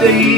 day.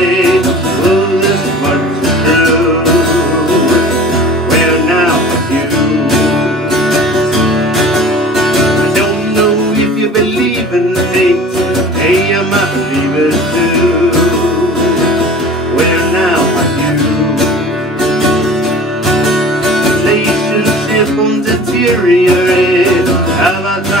Have a time.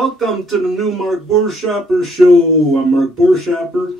Welcome to the new Mark Buerschaper Show. I'm Mark Buerschaper.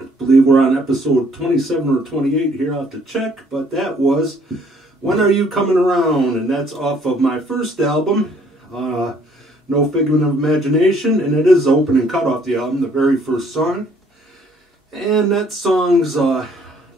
I believe we're on episode 27 or 28 here. I'll have to check, but that was When Are You Coming Around? And that's off of my first album, uh, No Figment of Imagination, and it is the opening cut off the album, the very first song. And that song's uh,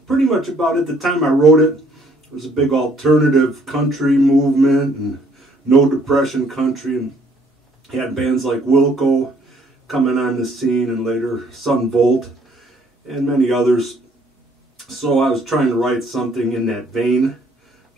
pretty much about at the time I wrote it. It was a big alternative country movement and no depression country and he had bands like Wilco coming on the scene and later Son Volt and many others. So I was trying to write something in that vein.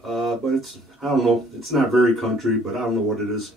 Uh, but it's, I don't know, it's not very country, but I don't know what it is.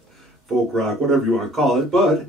Folk rock, whatever you want to call it. But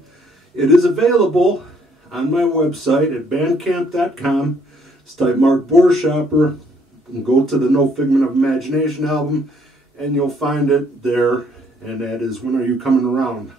it is available on my website at bandcamp.com. Just type Mark Buerschaper and go to the No Figment of Imagination album, and you'll find it there. And that is When Are You Coming Around?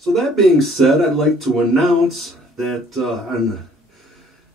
So, that being said, I'd like to announce that uh, on the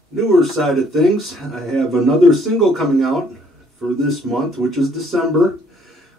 newer side of things, I have another single coming out for this month, which is December.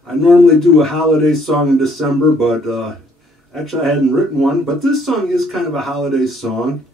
I normally do a holiday song in December, but uh, actually I hadn't written one. But this song is kind of a holiday song.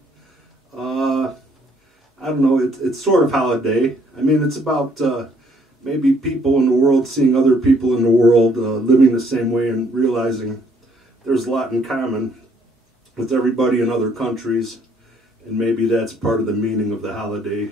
Uh, I don't know, it, it's sort of holiday. I mean, it's about uh, maybe people in the world seeing other people in the world uh, living the same way and realizing there's a lot in common with everybody in other countries. And maybe that's part of the meaning of the holiday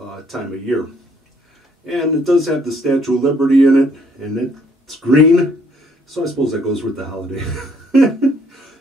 uh, time of year. And it does have the Statue of Liberty in it, and it's green, so I suppose that goes with the holiday.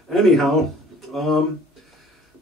Anyhow, um,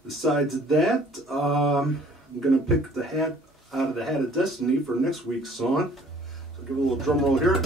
besides that, um, I'm going to pick the hat out of the Hat of Destiny for next week's song. So give a little drum roll here.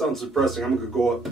Sounds depressing. I'm going to go up.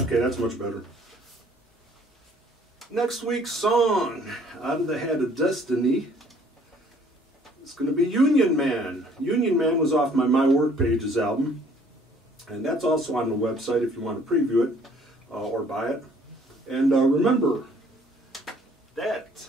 Okay, that's much better. Next week's song out of the head of Destiny is going to be Union Man. Union Man was off my My Work Pages album, and that's also on the website if you want to preview it uh, or buy it. And uh, remember that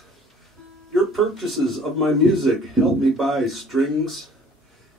your purchases of my music help me buy strings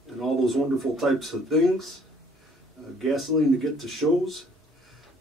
and all those wonderful types of things, uh, gasoline to get to shows.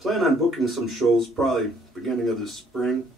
Plan on booking some shows probably beginning of the spring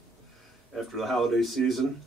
after the holiday season.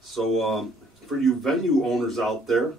So um, for you venue owners out there,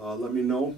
uh, let me know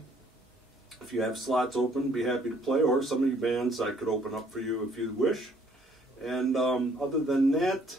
if you have slots open. Be happy to play, or some of you bands I could open up for you if you wish. And um, other than that,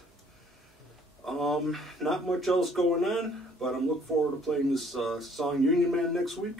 um, not much else going on, but I'm looking forward to playing this uh, song Union Man next week.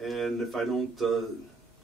And if I don't uh,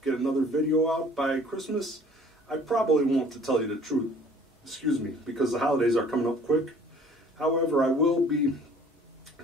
get another video out by Christmas, I probably won't, to tell you the truth. Excuse me, because the holidays are coming up quick. However, I will be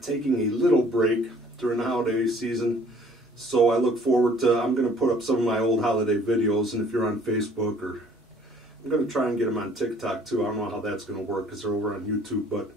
taking a little break during the holiday season. So I look forward to, I'm going to put up some of my old holiday videos, and if you're on Facebook or I'm going to try and get them on TikTok too. I don't know how that's going to work because they're over on YouTube, but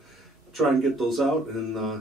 try and get those out and uh,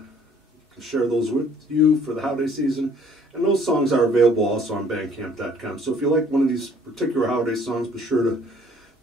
share those with you for the holiday season. And those songs are available also on Bandcamp.com. So if you like one of these particular holiday songs, be sure to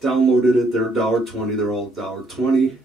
download it at their $1.20. They're all $1.20.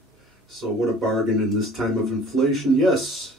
So what a bargain in this time of inflation. Yes,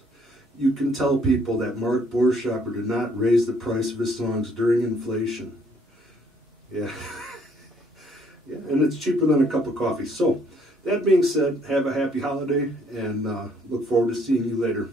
you can tell people that Mark Buerschaper did not raise the price of his songs during inflation. Yeah. Yeah, and it's cheaper than a cup of coffee. So, that being said, have a happy holiday and uh, look forward to seeing you later.